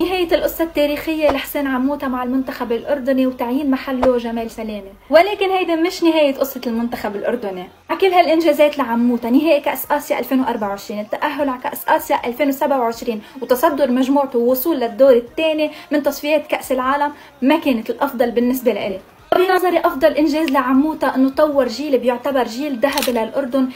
نهاية القصة التاريخية لحسين عموتة مع المنتخب الأردني وتعيين محله جمال سلامة. ولكن هيدا مش نهاية قصة المنتخب الأردني. على كل هالإنجازات لعموتة نهائي كأس آسيا 2024 التأهل على كأس آسيا 2027 وتصدر مجموعته ووصول للدور الثاني من تصفيات كأس العالم ما كانت الأفضل بالنسبة لإلي. بنظري أفضل إنجاز لعموته أنه طور جيل بيعتبر جيل ذهبي للاردن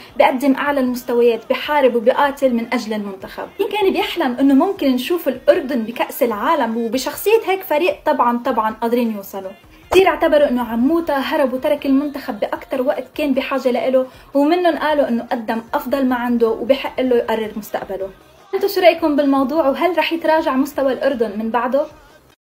بقدم أعلى المستويات بحارب وبقاتل من أجل المنتخب. مين كان بيحلم أنه ممكن نشوف الأردن بكأس العالم وبشخصية هيك فريق طبعا طبعا قادرين يوصلوا. كثير اعتبروا أنه عموته هرب وترك المنتخب بأكثر وقت كان بحاجة لإله ومنهم قالوا أنه قدم أفضل ما عنده وبحق له يقرر مستقبله. أنتوا شو رأيكم بالموضوع؟ وهل رح يتراجع مستوى الأردن من بعده؟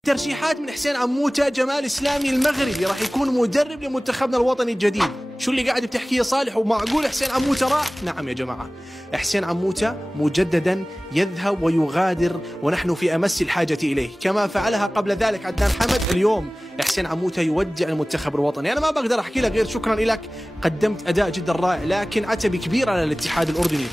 ترشيحات من حسين عموتة جمال إسلامي المغربي راح يكون مدرب لمنتخبنا الوطني الجديد. شو اللي قاعد بتحكيه صالح؟ ومعقول حسين عموتة راح نعم يا جماعة. حسين عموتة مجددا يذهب ويغادر ونحن في أمس الحاجة إليه. كما فعلها قبل ذلك عدنان حمد اليوم حسين عموتة يودع المنتخب الوطني. أنا ما بقدر أحكي لك غير شكرا لك. قدمت أداء جدا رائع لكن عتبي كبير على الاتحاد الأردني.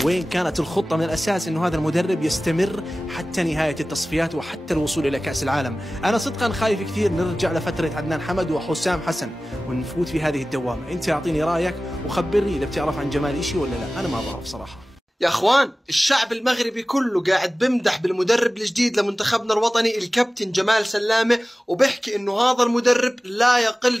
وين كانت الخطة؟ من الأساس إنه هذا المدرب يستمر حتى نهاية التصفيات وحتى الوصول إلى كأس العالم. أنا صدقا خايف كثير نرجع لفترة عدنان حمد وحسام حسن ونفوت في هذه الدوامة. أنت اعطيني رايك وخبرني إذا بتعرف عن جمال إشي ولا لا. أنا ما بعرف صراحة. يا أخوان الشعب المغربي كله قاعد بمدح بالمدرب الجديد لمنتخبنا الوطني الكابتن جمال سلامة وبيحكي إنه هذا المدرب لا يقل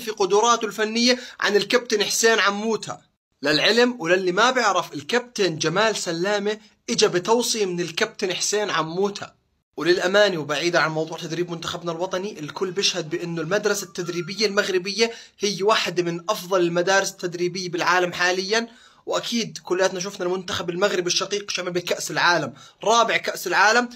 في قدراته الفنية عن الكابتن حسين عموتة. للعلم وللي ما بيعرف الكابتن جمال سلامة اجى بتوصية من الكابتن حسين عموتة. وللأمانة وبعيدا عن موضوع تدريب منتخبنا الوطني الكل بيشهد بأنه المدرسة التدريبية المغربية هي واحدة من أفضل المدارس التدريبية بالعالم حاليا. وأكيد كلياتنا شفنا المنتخب المغربي الشقيق شمل بكأس العالم رابع كأس العالم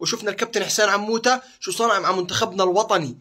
وشفنا الكابتن حسين عموتة شو صنع مع منتخبنا الوطني.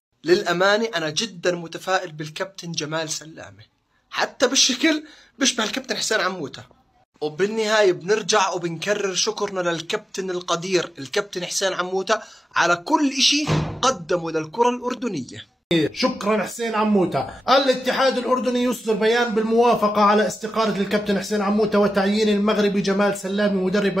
للأمانة أنا جدا متفائل بالكابتن جمال سلامة. حتى بالشكل بيشبه الكابتن حسين عموتة. وبالنهاية بنرجع وبنكرر شكرنا للكابتن القدير الكابتن حسين عموتة على كل إشي قدمه للكرة الأردنية. شكرا حسين عموتة. الاتحاد الأردني يصدر بيان بالموافقة على استقالة الكابتن حسين عموتة وتعيين المغربي جمال سلامي مدربا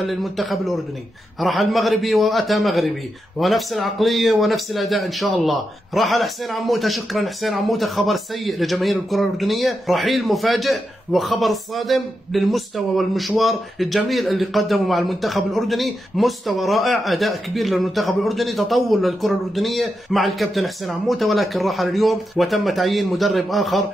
للمنتخب الأردني. رحل مغربي وأتى مغربي. ونفس العقلية ونفس الأداء إن شاء الله. رحل حسين عموتة. شكرا حسين عموتة. خبر سيء لجماهير الكرة الأردنية. رحيل مفاجئ. وخبر صادم للمستوى والمشوار الجميل اللي قدمه مع المنتخب الأردني. مستوى رائع أداء كبير للمنتخب الأردني تطور للكرة الأردنية مع الكابتن حسين عموتة ولكن رحل اليوم وتم تعيين مدرب آخر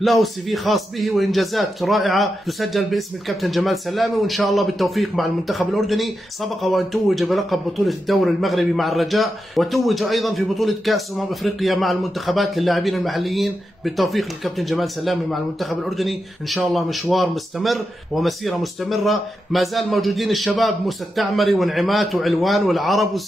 له سي في خاص به وإنجازات رائعة تسجل باسم الكابتن جمال سلامه وإن شاء الله بالتوفيق مع المنتخب الأردني. سبق وأن توج بلقب بطولة الدوري المغربي مع الرجاء وتوج أيضا في بطولة كأس أمم أفريقيا مع المنتخبات للاعبين المحليين بالتوفيق للكابتن جمال سلامه مع المنتخب الأردني. إن شاء الله مشوار مستمر ومسيرة مستمرة. ما زال موجودين الشباب موسى التعمري وانعمات وعلوان والعرب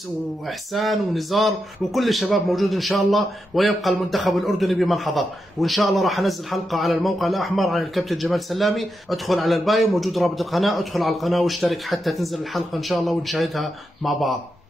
وإحسان ونزار وكل الشباب موجود إن شاء الله ويبقى المنتخب الأردني بمن حضر. وإن شاء الله راح أنزل حلقة على الموقع الأحمر عن الكابتن جمال سلامي. أدخل على البايو موجود رابط القناة. أدخل على القناة واشترك حتى تنزل الحلقة إن شاء الله ونشاهدها مع بعض.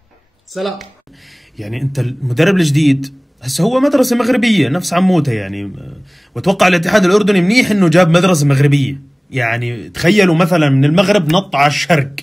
سلام. يعني أنت المدرب الجديد هسه هو مدرسة مغربية نفس عموته يعني. وأتوقع الاتحاد الأردني منيح إنه جاب مدرسة مغربية. يعني تخيلوا مثلا من المغرب نط على الشرق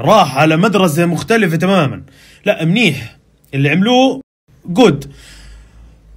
راح على مدرسة مختلفة تماما. لا منيح. اللي عملوه جود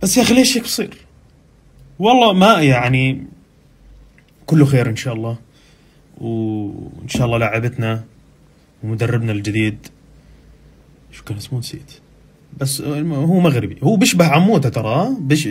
بس يا أخي ليش هيك بصير؟ والله ما يعني كله خير إن شاء الله. وإن شاء الله لاعبتنا ومدربنا الجديد. شو كان اسمه نسيت. بس هو مغربي. هو بيشبه عموته ترى بش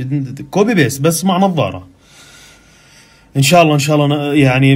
copy paste بس مع نظارة. إن شاء الله إن شاء الله يعني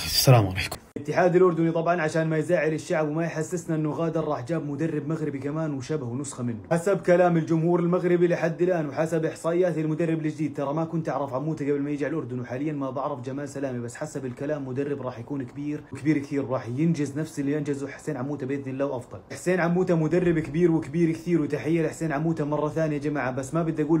السلام عليكم. الاتحاد الأردني طبعا عشان ما يزعل الشعب وما يحسسنا إنه غادر راح جاب مدرب مغربي كمان وشبهه نسخه منه. حسب كلام الجمهور المغربي لحد الآن وحسب إحصائيات المدرب الجديد ترى ما كنت أعرف عموتة قبل ما يجي على الأردن وحاليا ما بعرف جمال سلامي بس حسب الكلام مدرب راح يكون كبير وكبير كثير راح ينجز نفس اللي ينجزه حسين عموتة بإذن الله وأفضل. حسين عموتة مدرب كبير وكبير كثير وتحية لحسين عموتة مرة ثانية يا جماعة بس ما بدي أقول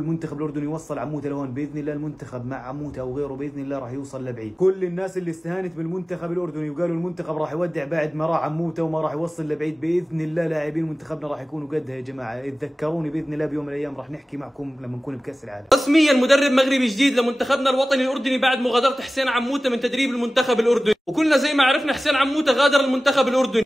المنتخب الأردني يوصل عموتة لهون بإذن الله المنتخب مع عموتة أو غيره بإذن الله راح يوصل لبعيد. كل الناس اللي استهانت بالمنتخب الأردني وقالوا المنتخب راح يودع بعد ما راح عموته وما راح يوصل لبعيد بإذن الله. لاعبين منتخبنا راح يكونوا قدها يا جماعة. اتذكروني بإذن الله بيوم من الأيام راح نحكي معكم لما نكون بكأس العالم. رسميا مدرب مغربي جديد لمنتخبنا الوطني الأردني بعد مغادرة حسين عموتة من تدريب المنتخب الأردني. وكلنا زي ما عرفنا حسين عموتة غادر المنتخب الأردني.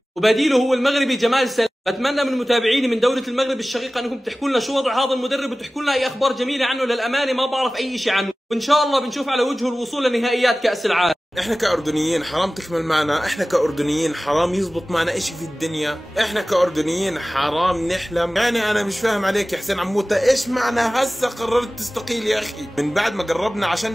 وبديله هو المغربي جمال سلام. بتمنى من متابعيني من دولة المغرب الشقيقة أنكم تحكوا لنا شو وضع هذا المدرب وتحكوا لنا أي أخبار جميلة عنه. للامانة ما بعرف أي شيء عنه. وإن شاء الله بنشوف على وجهه الوصول لنهائيات كأس العالم. إحنا كأردنيين حرام تكمل معنا. إحنا كأردنيين حرام يزبط معنا إشي في الدنيا. إحنا كأردنيين حرام نحلم. يعني أنا مش فاهم عليك يا حسين عموتة. إيش معنى هسه قررت تستقيل يا أخي؟ من بعد ما قربنا عشان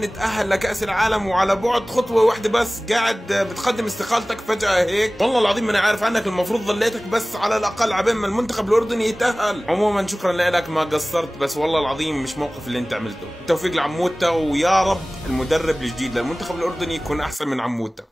نتأهل لكأس العالم وعلى بعد خطوة واحدة بس قاعد بتقدم استقالتك فجأة هيك. والله العظيم ما أنا عارف عنك المفروض ظليتك بس على الأقل عبين ما المنتخب الأردني يتأهل. عموما شكرا لك ما قصرت بس والله العظيم مش موقف اللي أنت عملته. التوفيق لعموتة ويا رب المدرب الجديد للمنتخب الأردني يكون أحسن من عموتة.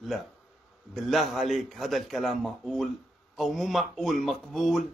لا. بالله عليك هذا الكلام معقول أو مو معقول مقبول؟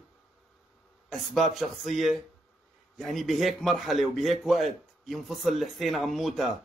أسباب شخصية؟ يعني بهيك مرحلة وبهيك وقت ينفصل الحسين عموتة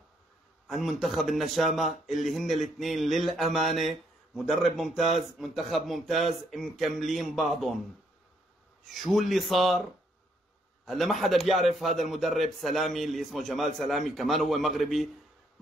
عن منتخب النشامة اللي هن الاثنين للأمانة مدرب ممتاز منتخب ممتاز مكملين بعضهم. شو اللي صار؟ هلا ما حدا بيعرف هذا المدرب سلامي اللي اسمه جمال سلامي كمان هو مغربي.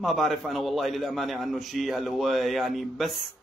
ما بعرف أنا والله للأمانة عنه شيء هل هو يعني بس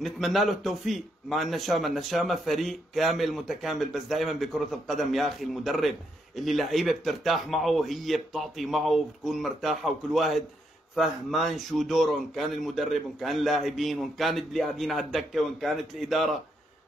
نتمنى له التوفيق مع النشامة، النشامة فريق كامل متكامل بس دائما بكرة القدم يا أخي المدرب. اللي لعيبة بترتاح معه هي بتعطي معه وبتكون مرتاحة وكل واحد فهمان شو دوره إن كان المدرب وان كان اللاعبين وإن كان اللي قاعدين على الدكة وإن كانت الإدارة.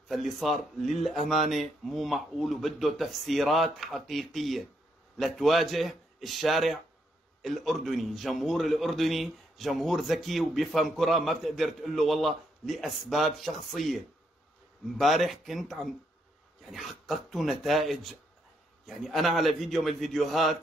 فاللي صار للأمانة مو معقول وبده تفسيرات حقيقية لتواجه الشارع الأردني الجمهور الأردني جمهور ذكي وبيفهم كرة ما بتقدر تقول له والله لأسباب شخصية. امبارح كنت عم يعني حققت نتائج يعني أنا على فيديو من الفيديوهات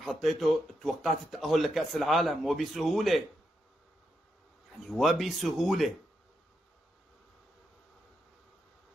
حطيته توقعت التأهل لكأس العالم وبسهولة. يعني وبسهولة.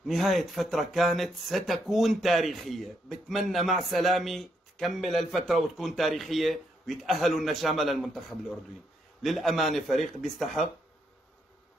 نهاية فترة كانت ستكون تاريخية. بتمنى مع سلامي تكمل الفترة وتكون تاريخية. ويتأهلوا النشامة للمنتخب الأردني. للأمانة فريق بيستحق.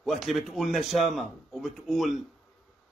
وقت اللي بتقول نشامة وبتقول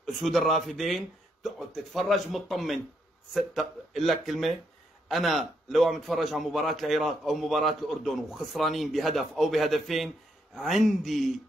أسود الرافدين تقعد تتفرج مطمن. أقول لك كلمة أنا لو عم اتفرج على مباراة العراق أو مباراة الأردن وخسرانين بهدف أو بهدفين عندي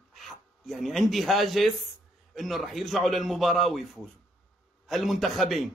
يعني عندي هاجس إنه رح يرجعوا للمباراة ويفوزوا. هالمنتخبين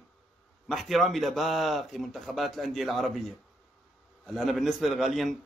مع احترامي لباقي منتخبات الأندية العربية. هلا أنا بالنسبة لي غاليا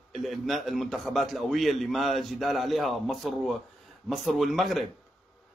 المنتخبات القوية اللي ما جدال عليها مصر و مصر والمغرب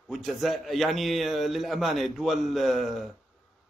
والجزائر يعني للأمانة دول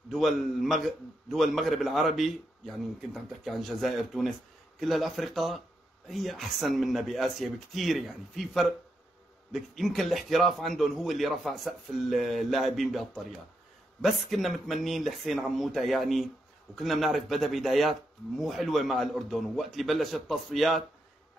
دول المغ... دول المغرب العربي يعني كنت عم تحكي عن الجزائر تونس كلها الافرقه هي أحسن منا باسيا بكثير يعني في فرق يمكن الاحتراف عندهم هو اللي رفع سقف اللاعبين بهالطريقة. بس كنا متمنين لحسين عموتة يعني وكلنا بنعرف بدا بدايات مو حلوة مع الأردن. ووقت اللي بلشت التصفيات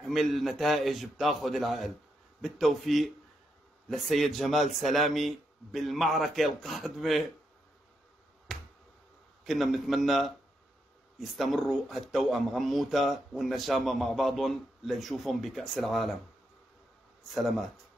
عمل نتائج بتاخذ العقل. بالتوفيق للسيد جمال سلامي بالمعركة القادمة. كنا بنتمنى يستمروا هالتوأم عموته والنشامة مع بعضهم لنشوفهم بكأس العالم. سلامات.